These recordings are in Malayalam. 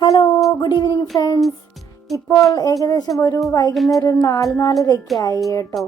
ഹലോ ഗുഡ് ഈവനിങ് ഫ്രണ്ട്സ് ഇപ്പോൾ ഏകദേശം ഒരു വൈകുന്നേരം നാല് നാലരയൊക്കെ ആയി കേട്ടോ.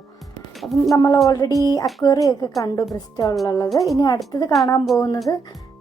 അപ്പം നമ്മൾ ഓൾറെഡി അക്വേറിയൊക്കെ കണ്ടു ബ്രിസ്റ്റോളിലുള്ളത് ഇനി അടുത്തത് കാണാൻ പോകുന്നത്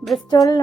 ബ്രിസ്റ്റോളിൽ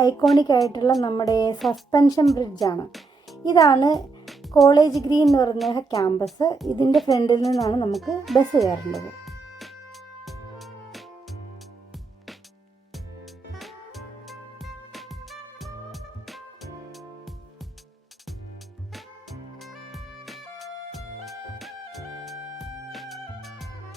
ഐക്കോണിക് ആയിട്ടുള്ള നമ്മുടെ സസ്പെൻഷൻ ബ്രിഡ്ജാണ് ഇതാണ് കോളേജ് ഗ്രീൻ എന്ന് പറഞ്ഞ ക്യാമ്പസ് ഇതിന്റെ ഫ്രണ്ടിൽ നിന്നാണ് നമുക്ക് ബസ് കയറേണ്ടത്.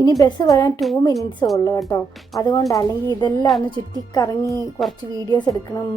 ഇനി ബസ് വരാൻ ടു മിനിറ്റ്സ് ഉള്ളൂ കേട്ടോ. അതുകൊണ്ട് അല്ലെങ്കിൽ ഇതെല്ലാം ഒന്ന് ചുറ്റിക്കറങ്ങി കുറച്ച് വീഡിയോസ് എടുക്കണം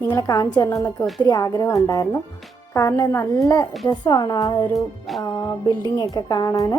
നിങ്ങളെ കാണിച്ചു തരണം എന്നൊക്കെ ഒത്തിരി ആഗ്രഹം ഉണ്ടായിരുന്നു. കാരണം നല്ല രസമാണ് ആ ഒരു ബിൽഡിംഗ് ഒക്കെ കാണാൻ.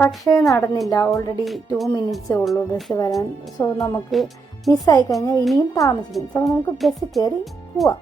പക്ഷേ നടന്നില്ല ഓൾറെഡി ടു മിനിറ്റ്സേ ഉള്ളൂ ബസ് വരാൻ. സോ നമുക്ക് മിസ്സായി കഴിഞ്ഞാൽ ഇനിയും താമസിക്കും സോ നമുക്ക് ബസ് കയറി പോവാം.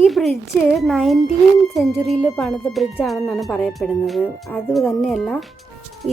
ഈ ബ്രിഡ്ജ് നയന്റീൻ സെഞ്ചുറിയിൽ പണിത ബ്രിഡ്ജാണെന്നാണ് പറയപ്പെടുന്നത്. അത് തന്നെയല്ല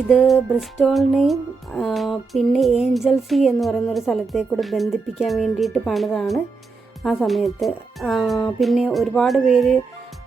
ഇത് ബ്രിസ്റ്റോളിനെയും പിന്നെ ഏഞ്ചൽ സി എന്ന് പറയുന്ന ഒരു സ്ഥലത്തെ കൂടെ ബന്ധിപ്പിക്കാൻ വേണ്ടിയിട്ട് പണിതാണ് ആ സമയത്ത്. പിന്നെ ഒരുപാട് പേര്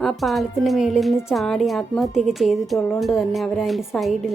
ആ പാലത്തിന്റെ മേളിൽ നിന്ന് ചാടി ആത്മഹത്യയൊക്കെ ചെയ്തിട്ടുള്ളതുകൊണ്ട് തന്നെ അവർ അതിന്റെ സൈഡിൽ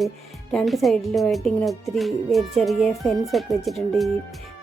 രണ്ട് സൈഡിലുമായിട്ട് ഇങ്ങനെ ഒത്തിരി ചെറിയ ഫെൻസൊക്കെ വെച്ചിട്ടുണ്ട്. ഈ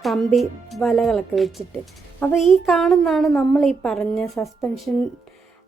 കമ്പി വലകളൊക്കെ വെച്ചിട്ട്. അപ്പോൾ ഈ കാണുന്നതാണ് നമ്മൾ ഈ പറഞ്ഞ സസ്പെൻഷൻ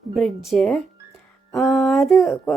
ബ്രിഡ്ജ് അത്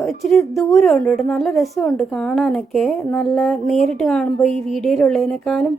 ഇച്ചിരി ദൂരമുണ്ട് കേട്ടോ. നല്ല രസമുണ്ട് കാണാനൊക്കെ. നല്ല നേരിട്ട് കാണുമ്പോൾ ഈ വീഡിയോയിലുള്ളതിനേക്കാളും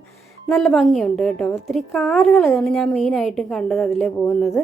നല്ല ഭംഗിയുണ്ട് കേട്ടോ. ഒത്തിരി കാറുകളാണ് ഞാൻ മെയിനായിട്ടും കണ്ടത് അതിലേ പോകുന്നത്.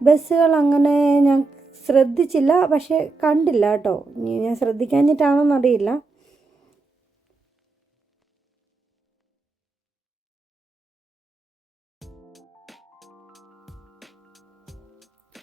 ബസ്സുകൾ അങ്ങനെ ഞാൻ ശ്രദ്ധിച്ചില്ല പക്ഷേ കണ്ടില്ല കേട്ടോ. ഞാൻ ഞാൻ ശ്രദ്ധിക്കാഞ്ഞിട്ടാണോന്നറിയില്ല.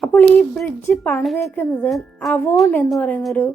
അപ്പോൾ ഈ ബ്രിഡ്ജ് പണിതേക്കുന്നത് അവോൺ എന്ന് പറയുന്നൊരു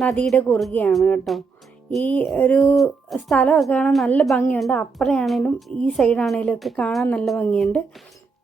നദിയുടെ കുറുകയാണ് കേട്ടോ. ഈ ഒരു സ്ഥലമൊക്കെ കാണാൻ നല്ല ഭംഗിയുണ്ട്. അപ്പുറയാണേലും ഈ സൈഡാണേലും ഒക്കെ കാണാൻ നല്ല ഭംഗിയുണ്ട്.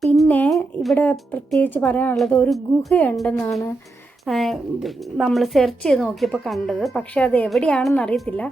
പിന്നെ ഇവിടെ പ്രത്യേകിച്ച് പറയാനുള്ളത് ഒരു ഗുഹയുണ്ടെന്നാണ് നമ്മൾ സെർച്ച് ചെയ്ത് നോക്കിയപ്പോൾ കണ്ടത്. പക്ഷേ അത് എവിടെയാണെന്ന് അറിയത്തില്ല.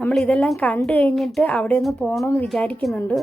നമ്മൾ ഇതെല്ലാം കണ്ടു കഴിഞ്ഞിട്ട് അവിടെ ഒന്ന് പോകണമെന്ന് വിചാരിക്കുന്നുണ്ട്.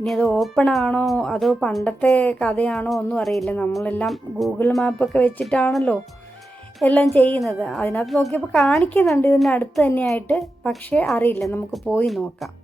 ഇനി അത് ഓപ്പൺ ആണോ? അതോ പണ്ടത്തെ കഥയാണോ? ഒന്നും അറിയില്ല. നമ്മളെല്ലാം ഗൂഗിൾ മാപ്പൊക്കെ വെച്ചിട്ടാണല്ലോ എല്ലാം ചെയ്യുന്നത്. അതിനകത്ത് നോക്കിയപ്പോൾ കാണിക്കുന്നുണ്ട്. ഇതിന്റെ അടുത്ത് തന്നെയായിട്ട്. പക്ഷേ അറിയില്ല. നമുക്ക് പോയി നോക്കാം.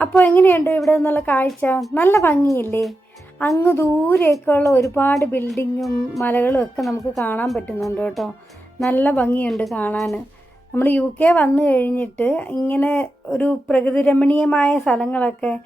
അപ്പോൾ എങ്ങനെയുണ്ട് ഇവിടെ നിന്നുള്ള കാഴ്ച? നല്ല ഭംഗിയില്ലേ? അങ്ങ് ദൂരെയൊക്കെയുള്ള ഒരുപാട് ബിൽഡിങ്ങും മലകളും ഒക്കെ നമുക്ക് കാണാൻ പറ്റുന്നുണ്ട് കേട്ടോ. നല്ല ഭംഗിയുണ്ട് കാണാൻ. നമ്മൾ യു കെ വന്നു കഴിഞ്ഞിട്ട് ഇങ്ങനെ ഒരു പ്രകൃതിരമണീയമായ സ്ഥലങ്ങളൊക്കെ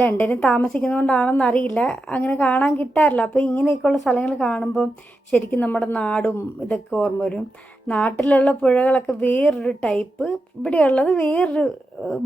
ലണ്ടനിൽ താമസിക്കുന്നതുകൊണ്ടാണെന്ന് അറിയില്ല. അങ്ങനെ കാണാൻ കിട്ടാറില്ല. അപ്പോൾ ഇങ്ങനെയൊക്കെയുള്ള സ്ഥലങ്ങൾ കാണുമ്പോൾ ശരിക്കും നമ്മുടെ നാടും ഇതൊക്കെ ഓർമ്മ വരും. നാട്ടിലുള്ള പുഴകളൊക്കെ വേറൊരു ടൈപ്പ്. ഇവിടെയുള്ളത് വേറൊരു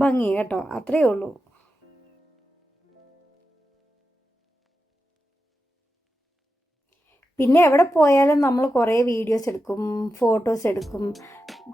ഭംഗി കേട്ടോ. അത്രയേ ഉള്ളൂ. പിന്നെ എവിടെ പോയാലും നമ്മൾ കുറേ വീഡിയോസ് എടുക്കും ഫോട്ടോസ് എടുക്കും.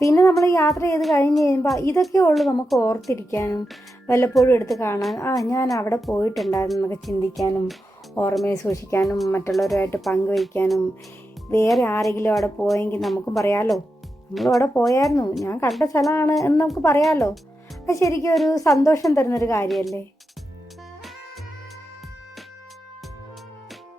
പിന്നെ നമ്മൾ യാത്ര ചെയ്ത് കഴിഞ്ഞ് കഴിയുമ്പോൾ ഇതൊക്കെ ഉള്ളൂ നമുക്ക് ഓർത്തിരിക്കാനും വല്ലപ്പോഴും എടുത്ത് കാണാൻ. ആ ഞാൻ അവിടെ പോയിട്ടുണ്ടായിരുന്നു എന്നൊക്കെ ചിന്തിക്കാനും ഓർമ്മയെ സൂക്ഷിക്കാനും മറ്റുള്ളവരുമായിട്ട് പങ്കുവയ്ക്കാനും. വേറെ ആരെങ്കിലും അവിടെ പോയെങ്കിൽ നമുക്കും പറയാമല്ലോ നമ്മളും അവിടെ പോയായിരുന്നു. ഞാൻ കണ്ട സ്ഥലമാണ് എന്ന് നമുക്ക് പറയാമല്ലോ അത് ശരിക്കും ഒരു സന്തോഷം തരുന്നൊരു കാര്യമല്ലേ?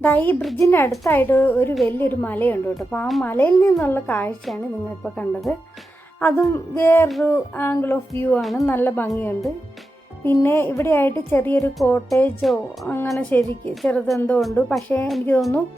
ദാ ഈ ബ്രിഡ്ജിന്റെ അടുത്തായിട്ട് ഒരു വലിയൊരു മലയുണ്ട് കേട്ടോ. അപ്പോൾ ആ മലയിൽ നിന്നുള്ള കാഴ്ചയാണ് നിങ്ങളിപ്പോൾ കണ്ടത്. അതും വേറൊരു ആംഗിൾ ഓഫ് വ്യൂ ആണ്. നല്ല ഭംഗിയുണ്ട്. പിന്നെ ഇവിടെയായിട്ട് ചെറിയൊരു കോട്ടേജോ അങ്ങനെ ശരിക്ക് ചെറുതെന്തോ ഉണ്ട്. പക്ഷേ എനിക്ക് തോന്നുന്നു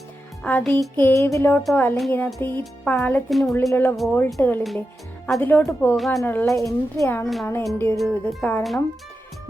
അത് ഈ കേവിലോട്ടോ അല്ലെങ്കിൽ ഇതിനകത്ത് ഈ പാലത്തിനുള്ളിലുള്ള വോൾട്ടുകളില്ലേ അതിലോട്ട് പോകാനുള്ള എൻട്രി ആണെന്നാണ് എന്റെ ഒരു ഇത്. കാരണം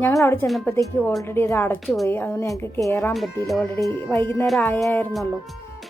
ഞങ്ങൾ അവിടെ ചെന്നപ്പോഴത്തേക്ക് ഓൾറെഡി അത് അടച്ചുപോയി. അതുകൊണ്ട് ഞങ്ങൾക്ക് കയറാൻ പറ്റിയില്ല. ഓൾറെഡി വൈകുന്നേരം ആയായിരുന്നല്ലോ.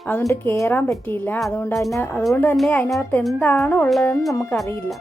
അതുകൊണ്ട് കയറാൻ പറ്റിയില്ല. അതുകൊണ്ട് അതിന് അതുകൊണ്ട് തന്നെ അതിനകത്ത് എന്താണ് ഉള്ളതെന്ന് നമുക്കറിയില്ല.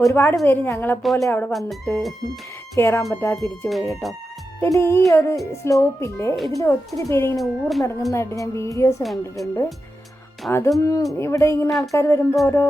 ഒരുപാട് പേര് ഞങ്ങളെപ്പോലെ അവിടെ വന്നിട്ട് കയറാൻ പറ്റാതെ തിരിച്ചു പോയി കേട്ടോ. പിന്നെ ഈ ഒരു സ്ലോപ്പില്ലേ ഇതിൽ ഒത്തിരി പേര് ഇങ്ങനെ ഊർന്നിറങ്ങുന്നതായിട്ട് ഞാൻ വീഡിയോസ് കണ്ടിട്ടുണ്ട്. അതും ഇവിടെ ഇങ്ങനെ ആൾക്കാർ വരുമ്പോൾ ഓരോ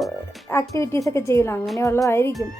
ആക്ടിവിറ്റീസൊക്കെ ചെയ്യണം അങ്ങനെയുള്ളതായിരിക്കും.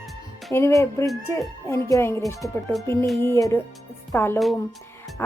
എനിവേ ബ്രിഡ്ജ് എനിക്ക് ഭയങ്കര ഇഷ്ടപ്പെട്ടു. പിന്നെ ഈ ഒരു സ്ഥലവും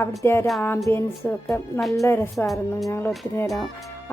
അവിടുത്തെ ഒരു ആംബിയൻസും ഒക്കെ നല്ല രസമായിരുന്നു. ഞങ്ങൾ ഒത്തിരി നേരം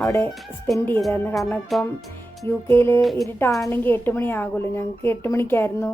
അവിടെ സ്പെൻഡ് ചെയ്തായിരുന്നു. കാരണം ഇപ്പം യു കെയിൽ ഇരുട്ടാണെങ്കിൽ എട്ട് മണിയാകുമല്ലോ ഞങ്ങൾക്ക് എട്ട് മണിക്കായിരുന്നു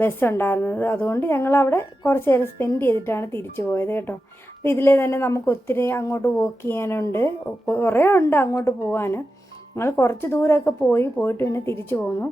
ബസ് ഉണ്ടായിരുന്നത്. അതുകൊണ്ട് ഞങ്ങൾ അവിടെ കുറച്ച് നേരം സ്പെൻഡ് ചെയ്തിട്ടാണ് തിരിച്ചു പോയത് കേട്ടോ. അപ്പോൾ ഇതിലെ തന്നെ നമുക്ക് ഒത്തിരി അങ്ങോട്ട് വോക്ക് ചെയ്യാനുണ്ട്. കുറേ ഉണ്ട് അങ്ങോട്ട് പോകാൻ ഞങ്ങൾ കുറച്ച് ദൂരമൊക്കെ പോയി പോയിട്ട് പിന്നെ തിരിച്ചു പോന്നു.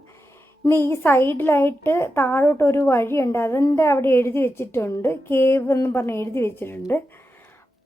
പിന്നെ ഈ സൈഡിലായിട്ട് താഴോട്ട് ഒരു വഴിയുണ്ട്. അതിന്റെ അവിടെ എഴുതി വെച്ചിട്ടുണ്ട്? കേവ് എന്ന് പറഞ്ഞ് എഴുതി വെച്ചിട്ടുണ്ട്.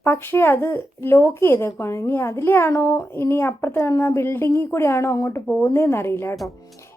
പക്ഷേ അത് ലോക്ക് ചെയ്തേക്കുവാണ്. ഇനി അതിലെയാണോ ഇനി അപ്പുറത്ത് കാണുന്ന ബിൽഡിങ്ങിൽ കൂടിയാണോ അങ്ങോട്ട് പോകുന്നതെന്ന് അറിയില്ല കേട്ടോ.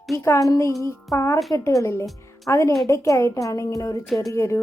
ഈ കാണുന്ന ഈ പാറക്കെട്ടുകളില്ലേ അതിനിടയ്ക്കായിട്ടാണ് ഇങ്ങനെ ഒരു ചെറിയൊരു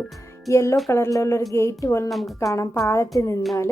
യെല്ലോ കളറിലുള്ള ഒരു ഗേറ്റ് പോലെ നമുക്ക് കാണാം പാലത്തിൽ നിന്നാൽ.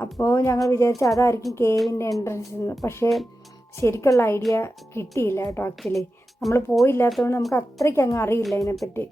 അപ്പോൾ ഞങ്ങൾ വിചാരിച്ച അതായിരിക്കും കേവിന്റെ എൻട്രൻസ് പക്ഷേ ശരിക്കുള്ള ഐഡിയ കിട്ടിയില്ല കേട്ടോ ആക്ച്വലി. നമ്മൾ പോയില്ലാത്തതുകൊണ്ട് നമുക്ക് അത്രയ്ക്ക് അങ്ങ് അറിയില്ല അതിനെപ്പറ്റി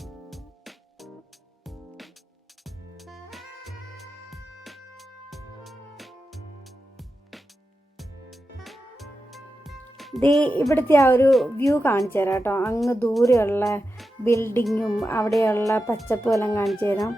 ദേ ഇവിടുത്തെ ആ ഒരു വ്യൂ കാണിച്ചു തരാം കേട്ടോ. അങ്ങ് ദൂരെയുള്ള ബിൽഡിങ്ങും അവിടെയുള്ള പച്ചപ്പും എല്ലാം കാണിച്ചു തരാം.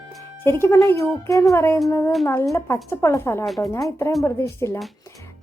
ശരിക്കും പറഞ്ഞാൽ യു കെ എന്ന് പറയുന്നത് നല്ല പച്ചപ്പുള്ള സ്ഥലമാണ് കേട്ടോ. ഞാൻ ഇത്രയും പ്രതീക്ഷിച്ചില്ല.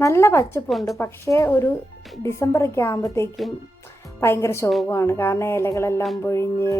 നല്ല പച്ചപ്പുണ്ട്. പക്ഷേ ഒരു ഡിസംബറൊക്കെ ആകുമ്പോഴത്തേക്കും ഭയങ്കര ശോകമാണ്. കാരണം ഇലകളെല്ലാം പൊഴിഞ്ഞ്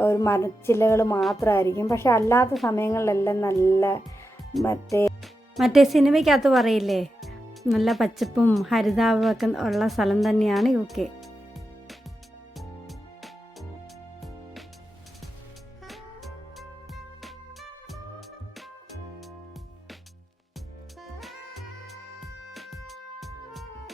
ഒരു മരച്ചില്ലകൾ മാത്രമായിരിക്കും. പക്ഷെ അല്ലാത്ത സമയങ്ങളിലെല്ലാം നല്ല മറ്റേ മറ്റേ സിനിമയ്ക്കകത്ത് പറയില്ലേ നല്ല പച്ചപ്പും ഹരിതാവും ഒക്കെ ഉള്ള സ്ഥലം തന്നെയാണ് യു കെ.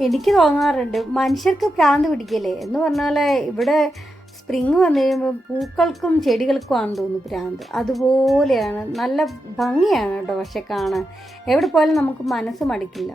എനിക്ക് തോന്നാറുണ്ട് മനുഷ്യർക്ക് ഭ്രാന്ത് പിടിക്കല്ലേ? എന്ന് പറഞ്ഞാൽ ഇവിടെ സ്പ്രിങ് വന്നു കഴിയുമ്പോൾ പൂക്കൾക്കും ചെടികൾക്കും ആണെന്ന് തോന്നുന്നു ഭ്രാന്ത്. അതുപോലെയാണ് നല്ല ഭംഗിയാണ് കേട്ടോ പക്ഷെ കാണാൻ. എവിടെ പോയാലും നമുക്ക് മനസ്സ് മടിക്കില്ല.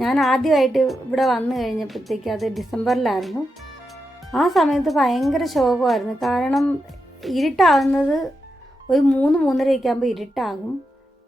ഞാൻ ആദ്യമായിട്ട് ഇവിടെ വന്നു കഴിഞ്ഞപ്പോഴത്തേക്ക് അത് ഡിസംബറിലായിരുന്നു. ആ സമയത്ത് ഭയങ്കര ശോകമായിരുന്നു. കാരണം ഇരുട്ടാവുന്നത് ഒരു മൂന്ന് മൂന്നരയൊക്കെ ആകുമ്പോൾ ഇരുട്ടാകും.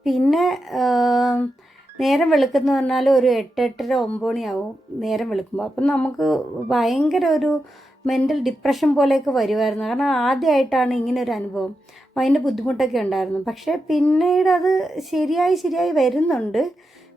പിന്നെ നേരം വെളുക്കുന്ന പറഞ്ഞാൽ ഒരു എട്ട് എട്ടര ഒമ്പണിയാവും നേരം വെളുക്കുമ്പോൾ അപ്പം നമുക്ക് ഭയങ്കര ഒരു മെന്റൽ ഡിപ്രഷൻ പോലെയൊക്കെ വരുമായിരുന്നു കാരണം ആദ്യമായിട്ടാണ് ഇങ്ങനെ ഒരു അനുഭവം. അപ്പം അതിന്റെ ബുദ്ധിമുട്ടൊക്കെ ഉണ്ടായിരുന്നു. പക്ഷേ പിന്നീട് അത് ശരിയായി ശരിയായി വരുന്നുണ്ട്.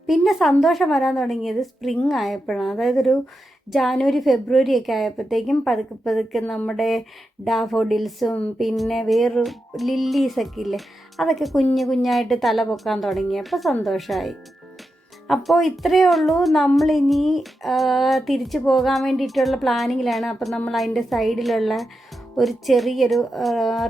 പിന്നെ സന്തോഷം വരാൻ തുടങ്ങിയത് സ്പ്രിങ് ആയപ്പോഴാണ്. അതായത് ഒരു ജാനുവരി ഫെബ്രുവരി ഒക്കെ ആയപ്പോഴത്തേക്കും പതുക്കെ പതുക്കെ നമ്മുടെ ഡാഫോഡിൽസും പിന്നെ വേറൊരു ലില്ലീസൊക്കെ ഇല്ലേ അതൊക്കെ കുഞ്ഞു കുഞ്ഞായിട്ട് തല പൊക്കാൻ തുടങ്ങിയപ്പോൾ സന്തോഷമായി അപ്പോൾ ഇത്രയേ ഉള്ളൂ. നമ്മളിനി തിരിച്ചു പോകാൻ വേണ്ടിയിട്ടുള്ള പ്ലാനിങ്ങിലാണ്. അപ്പം നമ്മൾ അതിന്റെ സൈഡിലുള്ള ഒരു ചെറിയൊരു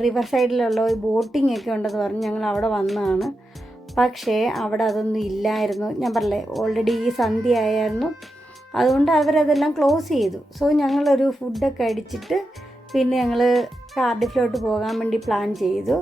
റിവർ സൈഡിലുള്ള ഒരു ബോട്ടിംഗ് ഒക്കെ ഉണ്ടെന്ന് പറഞ്ഞ് ഞങ്ങൾ അവിടെ വന്നതാണ്. പക്ഷേ അവിടെ അതൊന്നും ഇല്ലായിരുന്നു. ഞാൻ പറഞ്ഞേ ഓൾറെഡി ഈ സന്ധ്യ ആയായിരുന്നു. അതുകൊണ്ട് അവരതെല്ലാം ക്ലോസ് ചെയ്തു. സോ ഞങ്ങളൊരു ഫുഡൊക്കെ അടിച്ചിട്ട് പിന്നെ ഞങ്ങൾ കാർഡിഫിലോട്ട് പോകാൻ വേണ്ടി പ്ലാൻ ചെയ്തു.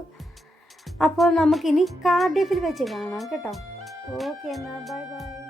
അപ്പോൾ നമുക്കിനി കാർഡിഫിൽ വെച്ച് കാണാം കേട്ടോ. ಓಕೆನಾ ಬಾಯ್ ಬಾಯ್